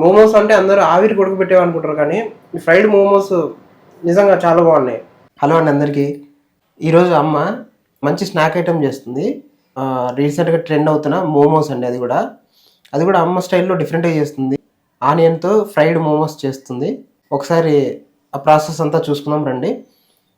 మోమోస్ అంటే అందరూ ఆవిరి కొడుకుపెట్టేవి అనుకుంటారు కానీ ఈ ఫ్రైడ్ మోమోస్ నిజంగా చాలా బాగున్నాయి. హలో అండి అందరికీ. ఈరోజు అమ్మ మంచి స్నాక్ ఐటమ్ చేస్తుంది. రీసెంట్గా ట్రెండ్ అవుతున్న మోమోస్ అండి అది కూడా. అది కూడా అమ్మ స్టైల్లో డిఫరెంట్గా చేస్తుంది. ఆనియన్తో ఫ్రైడ్ మోమోస్ చేస్తుంది. ఒకసారి ఆ ప్రాసెస్ అంతా చూసుకుందాం రండి.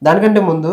దానికంటే ముందు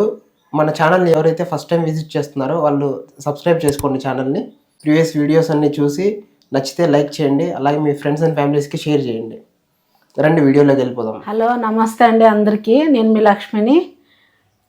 మన ఛానల్ని ఎవరైతే ఫస్ట్ టైం విజిట్ చేస్తున్నారో వాళ్ళు సబ్స్క్రైబ్ చేసుకోండి ఛానల్ని. ప్రీవియస్ వీడియోస్ అన్నీ చూసి నచ్చితే లైక్ చేయండి అలాగే మీ ఫ్రెండ్స్ అండ్ ఫ్యామిలీస్కి షేర్ చేయండి. రండి వీడియోలోకి వెళ్ళిపోదాం. హలో నమస్తే అండి అందరికీ. నేను మీ లక్ష్మిని.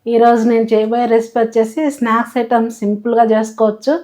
ఈరోజు నేను చేయబోయే రెసిపీ వచ్చేసి స్నాక్స్ ఐటమ్స్ సింపుల్గా చేసుకోవచ్చు.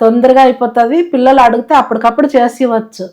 తొందరగా అయిపోతుంది. పిల్లలు అడిగితే అప్పటికప్పుడు చేసి ఇవ్వచ్చు.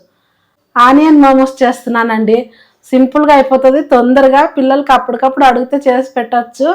ఆనియన్ మోమోస్ చేస్తున్నానండి. సింపుల్గా అయిపోతుంది. తొందరగా పిల్లలకి అప్పటికప్పుడు అడిగితే చేసి పెట్టచ్చు.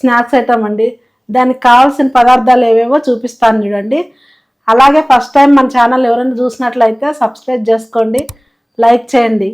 స్నాక్స్ ఐటమ్ అండి. దానికి కావాల్సిన పదార్థాలు ఏవేవో చూపిస్తాను చూడండి. అలాగే ఫస్ట్ టైం మన ఛానల్ ఎవరైనా చూసినట్లయితే సబ్స్క్రైబ్ చేసుకోండి లైక్ చేయండి.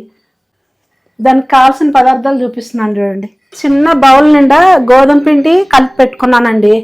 దానికి కావాల్సిన పదార్థాలు చూపిస్తున్నాను చూడండి. చిన్న బౌల్ నిండా గోధుమ పిండి కలిపి పెట్టుకున్నానండి.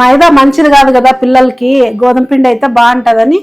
మైదా మంచిది కాదు కదా పిల్లలకి గోధుమ పిండి అయితే బాగుంటుందని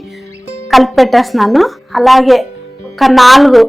కలిపి పెట్టేస్తున్నాను. అలాగే ఒక నాలుగు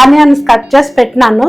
ఆనియన్స్ కట్ చేసి పెట్టినాను.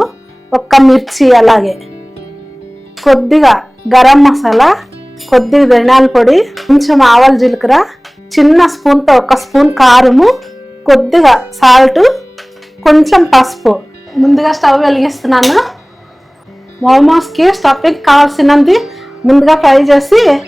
ఒక్క మిర్చి అలాగే. కొద్దిగా గరం మసాలా కొద్దిగా ధనియాల పొడి కొంచెం ఆవాల జీలకర్ర చిన్న స్పూన్తో ఒక స్పూన్ కారము కొద్దిగా సాల్ట్ కొంచెం పసుపు. ముందుగా స్టవ్ వెలిగిస్తున్నాను. మోమోస్కి స్టఫింగ్ కావాల్సినది ముందుగా ఫ్రై చేసి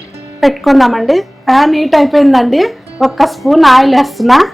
పెట్టుకుందామండి. ప్యాన్ హీట్ అయిపోయిందండి. ఒక్క స్పూన్ ఆయిల్ వేస్తున్నా.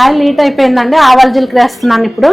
ఆయిల్ హీట్ అయిపోయిందండి ఆవాల జీలకర్ర వేస్తున్నాను ఇప్పుడు.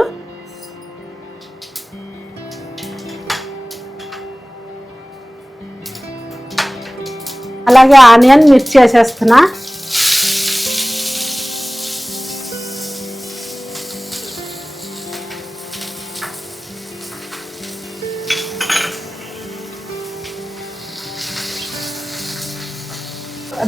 అలాగే ఆనియన్ మిర్చి వేసేస్తున్నా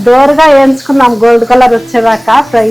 దోరగా వేయించుకున్నాం గోల్డ్ కలర్ వచ్చేదాకా ఫ్రై.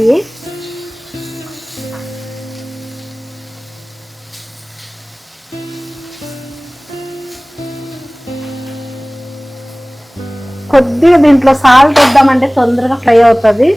కొద్దిగా దీంట్లో సాల్ట్ వేద్దామంటే తొందరగా ఫ్రై అవుతుంది.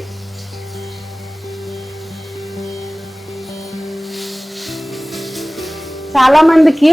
చాలా మందికి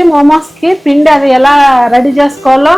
పిండి అది ఎలా రెడీ చేసుకోవాలో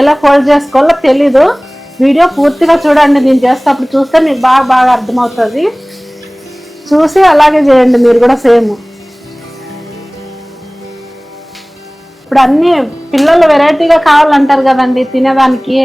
ఎలా ఫోల్డ్ చేసుకోవాలో తెలీదు. వీడియో పూర్తిగా చూడండి నేను అప్పుడు చూస్తే మీకు బాగా బాగా అర్థమవుతుంది. చూసి అలాగే చేయండి మీరు కూడా సేమ్. ఇప్పుడు అన్నీ పిల్లలు వెరైటీగా కావాలంటారు కదండి తినేదానికి.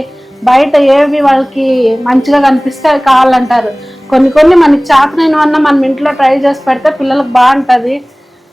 బయట ఏవి వాళ్ళకి మంచిగా కనిపిస్తే అవి కావాలంటారు. కొన్ని కొన్ని మనకి చేతనైనవన్నా మనం ఇంట్లో ట్రై చేసి పెడితే పిల్లలకు బాగుంటుంది.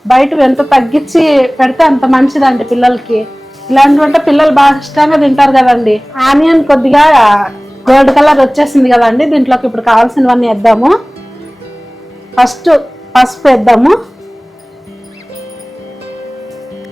బయట ఎంత తగ్గించి పెడితే అంత మంచిదండి పిల్లలకి. ఇలాంటివంటే పిల్లలు బాగా ఇష్టంగా తింటారు కదండి. ఆనియన్ కొద్దిగా గోల్డ్ కలర్ వచ్చేసింది కదండి. దీంట్లోకి ఇప్పుడు కావాల్సినవన్నీ వేద్దాము. ఫస్ట్ పసుపు వేద్దాము.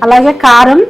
అలాగే కారం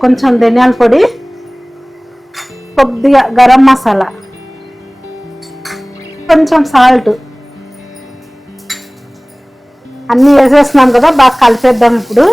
కొంచెం ధనియాల పొడి. కొద్దిగా గరం మసాలా కొంచెం సాల్ట్ అన్నీ వేసేస్తున్నాం కదా బాగా కలిపేద్దాం ఇప్పుడు.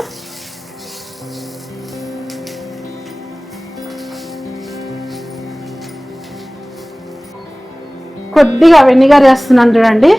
కొద్దిగా వెనిగర్ వేస్తున్నాను చూడండి.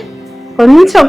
కొంచెం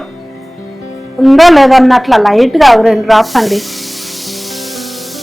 ఉందో లేదో లైట్గా రెండు డ్రాప్స్ అండి.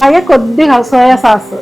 అలాగే కొద్దిగా సోయా సాస్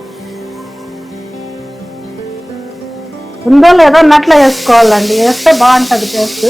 ఉందో లేదో అన్నట్లు వేసుకోవాలండి. వేస్తే బాగుంటుంది టేస్ట్.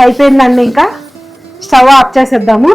అయిపోయిందండి ఇంకా. స్టవ్ ఆఫ్ చేసేద్దాము.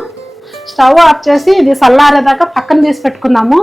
స్టవ్ ఆఫ్ చేసి ఇది చల్లారేదాకా పక్కన తీసి పెట్టుకుందాము.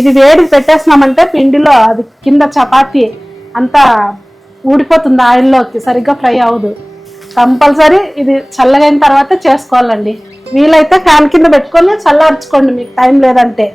ఇది వేడి పెట్టేసినామంటే పిండిలో అది కింద చపాతి అంతా ఊడిపోతుంది ఆయిల్లోకి సరిగ్గా ఫ్రై అవ్వదు. కంపల్సరీ ఇది చల్లగైన తర్వాత చేసుకోవాలండి. వీలైతే ఫ్యాన్ కింద పెట్టుకొని చల్లార్చుకోండి మీకు టైం లేదంటే.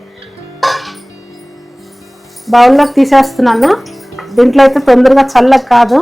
బౌల్లోకి తీసేస్తున్నాను. దీంట్లో అయితే తొందరగా చల్లకి కాదు.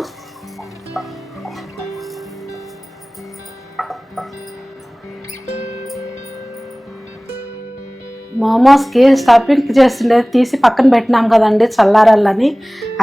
మోమోస్కి స్టఫింగ్ చేసిండేది తీసి పక్కన పెట్టినాం కదండి చల్లారాలని.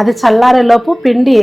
అది చల్లారేలోపు పిండి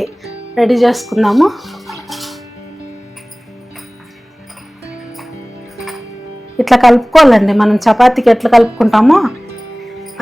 రెడీ చేసుకుందాము ఇట్లా కలుపుకోవాలండి. మనం చపాతీకి ఎట్లా కలుపుకుంటామో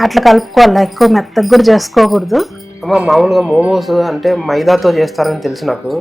అట్లా కలుపుకోవాలి. ఎక్కువ మెత్తగా కూడా చేసుకోకూడదు. అమ్మ మామూలుగా మోమోస్ అంటే మైదాతో చేస్తారని తెలుసు నాకు.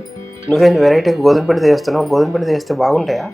నువ్వేం వెరైటీ గోధుమ పిండితో చేస్తున్నావు? గోధుమ పిండితో చేస్తే బాగుంటాయా?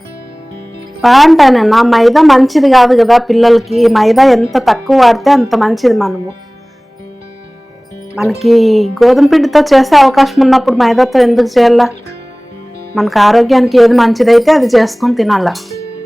బాగుంటానన్న మైదా మంచిది కాదు కదా పిల్లలకి. మైదా ఎంత తక్కువ వాడితే అంత మంచిది మనము. మనకి గోధుమ పిండితో చేసే అవకాశం ఉన్నప్పుడు మైదాతో ఎందుకు చేయాలా? మనకు ఆరోగ్యానికి ఏది మంచిదైతే అది చేసుకొని తినాలా?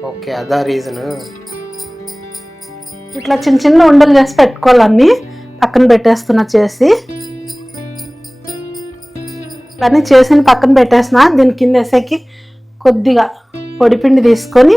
ఓకే అదా రీజన్. ఇట్లా చిన్న చిన్న ఉండలు చేసి పెట్టుకోవాలన్నీ. పక్కన పెట్టేస్తున్నా చేసి. అన్నీ చేసిన పక్కన పెట్టేసిన దీని కింద వేసేకి కొద్దిగా పొడిపిండి తీసుకొని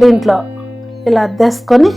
దీంట్లో ఇలా అద్దేసుకొని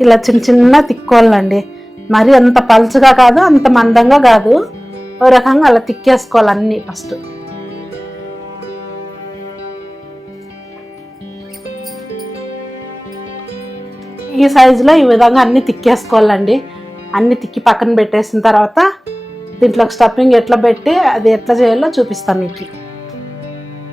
ఇలా చిన్న చిన్న తిక్కోవాలండి. మరి అంత పలుచగా కాదు అంత మందంగా కాదు. ఓ రకంగా అలా తిక్కేసుకోవాలి అన్నీ ఫస్ట్. ఈ సైజులో ఈ విధంగా అన్ని తిక్కేసుకోవాలండి. అన్ని తిక్కి పక్కన పెట్టేసిన తర్వాత దీంట్లో స్టఫింగ్ ఎట్లా పెట్టి అది ఎట్లా చేయాలో చూపిస్తాను మీకు.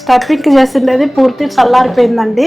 స్టఫింగ్ చేసిండేది పూర్తి చల్లారిపోయిందండి.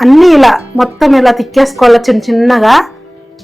అన్నీ ఇలా మొత్తం ఇలా తిక్కేసుకోవాలి చిన్న చిన్నగా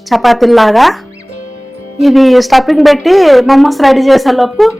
చపాతీలాగా ఇది స్టఫింగ్ పెట్టి మమ్మస్ రెడీ చేసేలోపు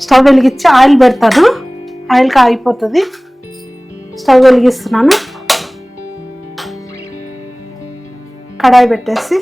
స్టవ్ వెలిగించి ఆయిల్ పెడతాను. ఆయిల్ కాగిపోతుంది. స్టవ్ వెలిగిస్తున్నాను. కడాయి పెట్టేసి.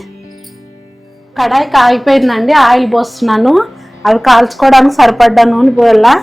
కడాయి కాగిపోయిందండి ఆయిల్ పోస్తున్నాను. అవి కాల్చుకోవడానికి సరిపడ్డా నూనె పోయాలా.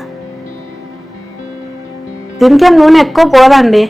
దీనికేం నూనె ఎక్కువ పోదండి.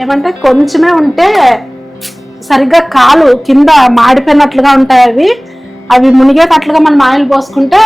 ఏమంటే కొంచెమే ఉంటే సరిగ్గా కాలు కింద మాడిపోయినట్లుగా ఉంటాయి అవి. అవి మునిగేటట్లుగా మనం ఆయిల్ పోసుకుంటే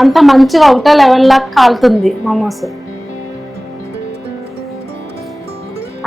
అంత మంచిగా ఒకటే లెవెల్లా కాలుతుంది మోమోస్.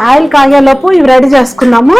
ఆయిల్ కాగేలోపు ఇవి రెడీ చేసుకున్నాము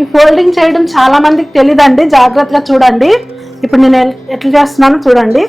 ఈ ఫోల్డింగ్ చేయడం చాలా మందికి తెలియదండి జాగ్రత్తగా చూడండి. ఇప్పుడు నేను ఎట్లా చేస్తున్నానో చూడండి.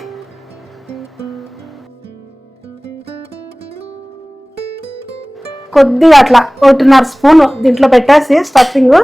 కొద్దిగా అట్లా ఒకటిన్నర స్పూన్ దీంట్లో పెట్టేసి స్టఫింగ్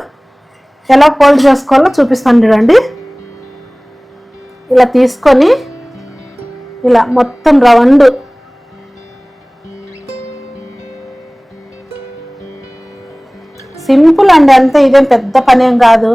ఎలా ఫోల్డ్ చేసుకోవాలో చూపిస్తాను చూడండి. ఇలా తీసుకొని ఇలా మొత్తం రౌండ్. సింపుల్ అండి అంతే ఇదేం పెద్ద పనేం కాదు.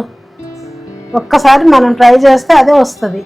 ఒక్కసారి మనం ట్రై చేస్తే అదే వస్తుంది.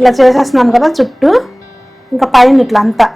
ఇలా చేసేస్తున్నాం కదా చుట్టూ. ఇంకా పైన ఇట్లా అంతా.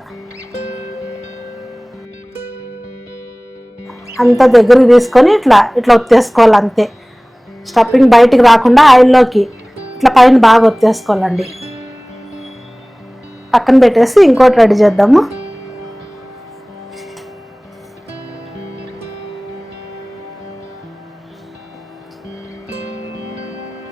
అంత దగ్గరికి తీసుకొని ఇట్లా ఇట్లా ఒత్తేసుకోవాలి అంతే. స్టఫింగ్ బయటికి రాకుండా ఆయిల్లోకి ఇట్లా పైన బాగా ఒత్తేసుకోవాలండి. పక్కన పెట్టేసి ఇంకోటి రెడీ చేద్దాము.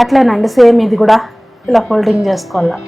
అట్లేనండి సేమ్ ఇది కూడా. ఇలా ఫోల్డింగ్ చేసుకోవాలా.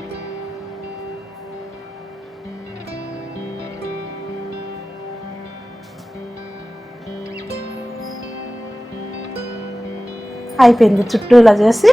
అయిపోయింది చుట్టూ ఇలా చేసి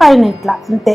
పైన ఇట్లా అంతే.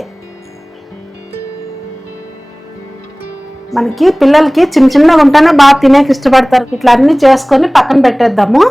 మనకి పిల్లలకి చిన్న చిన్నగా ఉంటేనే బాగా తినేకి ఇష్టపడతారు. ఇట్లా అన్నీ చేసుకొని పక్కన పెట్టేద్దాము.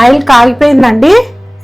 ఆయిల్ కాగిపోయిందండి.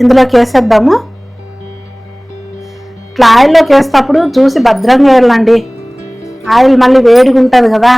ఇందులోకి వేసేద్దాము. ఇట్లా ఆయిల్లోకి వేసేటప్పుడు చూసి భద్రంగా వేయాలండి ఆయిల్ మళ్ళీ వేడిగా ఉంటుంది కదా.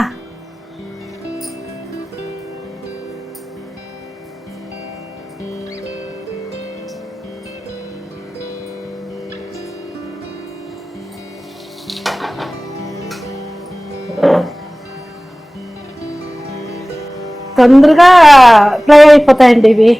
తొందరగా ఫ్రై అయిపోతాయండి ఇవి.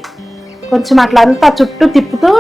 కొంచెం అట్లా అంతా చుట్టూ తిప్పుతూ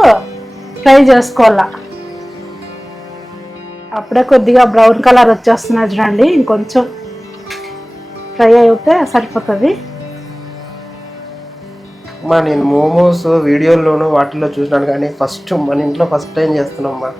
ఫ్రై చేసుకోవాలా. అప్పుడే కొద్దిగా బ్రౌన్ కలర్ వచ్చేస్తున్నది చూడండి. ఇంకొంచెం ఫ్రై అయితే సరిపోతుంది. అమ్మా నేను మోమోస్ వీడియోల్లోనూ వాటిల్లో చూసినాను కానీ ఫస్ట్ మన ఇంట్లో ఫస్ట్ టైం చేస్తున్నామ్మా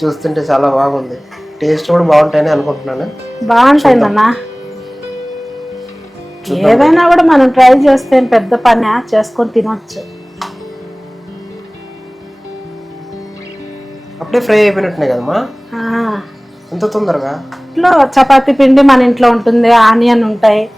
చూస్తుంటే చాలా బాగుంది. టేస్ట్ కూడా బాగుంటాయని అనుకుంటున్నాను. బాగుంటాయిందన్న ఏదైనా కూడా మనం ట్రై చేస్తే పెద్ద పని చేసుకొని తినొచ్చు. అప్పుడే ఫ్రై అయిపోయినట్టున్నాయి కదమ్మా? ఎంత తొందరగా? ఇంట్లో చపాతీ పిండి మన ఇంట్లో ఉంటుంది ఆనియన్ ఉంటాయి.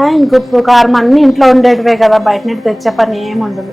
ఆ, ఇంక ఉప్పు కారం అన్నీ ఇంట్లో ఉండేటివే కదా బయట నుండి తెచ్చే పని ఏమి ఉండదు.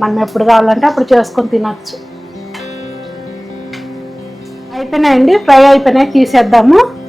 మనం ఎప్పుడు కావాలంటే అప్పుడు చేసుకొని తినొచ్చు. అయిపోయినాయండి ఫ్రై అయిపోయినాయి తీసేద్దాము.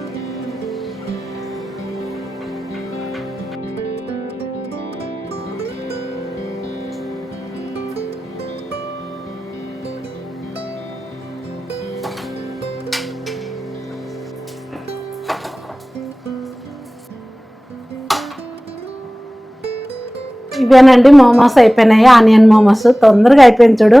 ఇవేనండి మోమోస్ అయిపోయినాయి. ఆనియన్ మోమోస్ తొందరగా అయిపోయింది చూడు.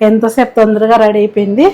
ఎంతసేపు తొందరగా రెడీ అయిపోయింది.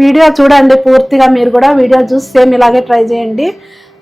వీడియో చూడండి పూర్తిగా మీరు కూడా. వీడియో చూసి సేమ్ ఇలాగే ట్రై చేయండి.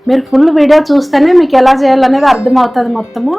మీరు ఫుల్ వీడియో చూస్తేనే మీకు ఎలా చేయాలనేది అర్థమవుతుంది మొత్తము.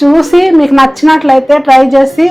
చూసి మీకు నచ్చినట్లయితే ట్రై చేసి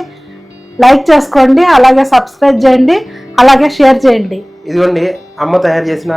లైక్ చేసుకోండి అలాగే సబ్స్క్రైబ్ చేయండి అలాగే షేర్ చేయండి. ఇదిగోండి అమ్మ తయారు చేసిన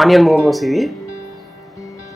ఆనియన్ మోమోస్ ఇవి.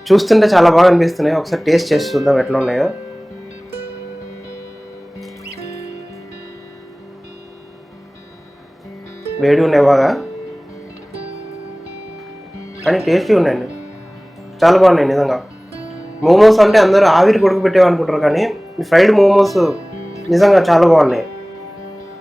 చూస్తుంటే చాలా బాగా అనిపిస్తున్నాయి. ఒకసారి టేస్ట్ చేసి చూద్దాం ఎట్లా ఉన్నాయో. వేడి ఉన్నాయి బాగా. కానీ టేస్టీ ఉన్నాయండి. చాలా బాగున్నాయి నిజంగా. మోమోస్ అంటే అందరూ ఆవిరి కొడుకుపెట్టేవి అనుకుంటారు కానీ ఈ ఫ్రైడ్ మోమోస్ నిజంగా చాలా బాగున్నాయి.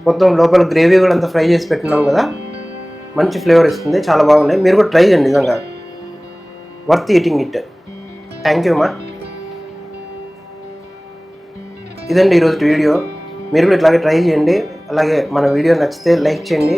మొత్తం లోపల గ్రేవీ కూడా అంతా ఫ్రై చేసి పెట్టినాం కదా. మంచి ఫ్లేవర్ ఇస్తుంది చాలా బాగున్నాయి. మీరు కూడా ట్రై చేయండి నిజంగా. Worth eating it thank you మా ఇదండి ఈరోజు వీడియో. మీరు కూడా ఇట్లాగే ట్రై చేయండి. అలాగే మన వీడియో నచ్చితే లైక్ చేయండి.